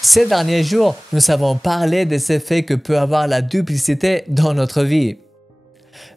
Ces derniers jours, nous avons parlé des effets que peut avoir la duplicité dans notre vie.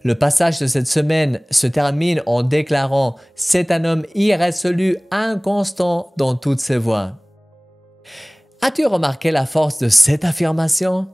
Le passage de cette semaine se termine en déclarant C'est un homme irrésolu, inconstant dans toutes ses voies. As-tu remarqué la force de cette affirmation?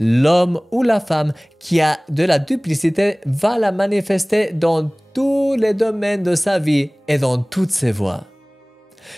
L'homme ou la femme qui a de la duplicité va la manifester dans tous les domaines de sa vie et dans toutes ses voies.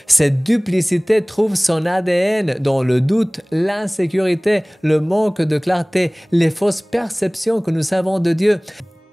Cette duplicité trouve son ADN dans le doute, l'insécurité, le manque de clarté, les fausses perceptions que nous avons de Dieu.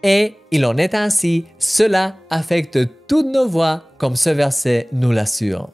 Et il en est ainsi, cela affecte toutes nos voies, comme ce verset nous l'assure.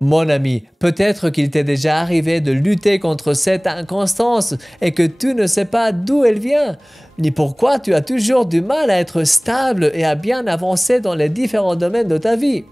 Mon ami, peut-être qu'il t'est déjà arrivé de lutter contre cette inconstance et que tu ne sais pas d'où elle vient, ni pourquoi tu as toujours du mal à être stable et à bien avancer dans les différents domaines de ta vie.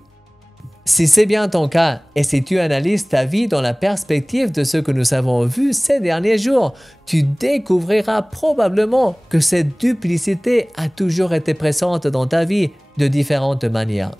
Si c'est bien ton cas et si tu analyses ta vie dans la perspective de ce que nous avons vu ces derniers jours, tu découvriras probablement que cette duplicité a toujours été présente dans ta vie de différentes manières.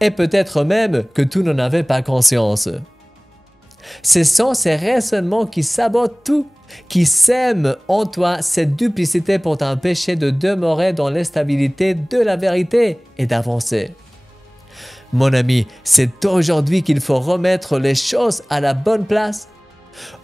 Et peut-être même que tu n'en avais pas conscience. Ce sont ces raisonnements qui sabotent tout, qui sèment en toi cette duplicité pour t'empêcher de demeurer dans l'instabilité de la vérité et d'avancer. Mon ami, c'est aujourd'hui qu'il faut remettre les choses à la bonne place.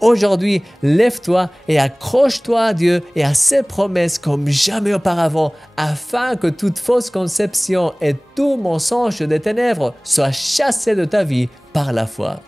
Aujourd'hui, lève-toi et accroche-toi à Dieu et à ses promesses comme jamais auparavant, afin que toute fausse conception et tout mensonge des ténèbres soient chassés de ta vie par la foi.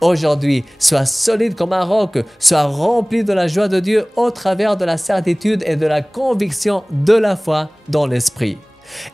Aujourd'hui, sois solide comme un roc, sois rempli de la joie de Dieu au travers de la certitude et de la conviction de la foi dans l'Esprit.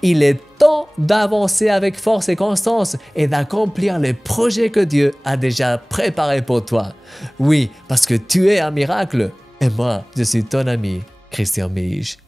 Il est temps d'avancer avec force et constance et d'accomplir les projets que Dieu a déjà préparés pour toi. Oui, parce que tu es un miracle et moi, je suis ton ami, Christian Mige.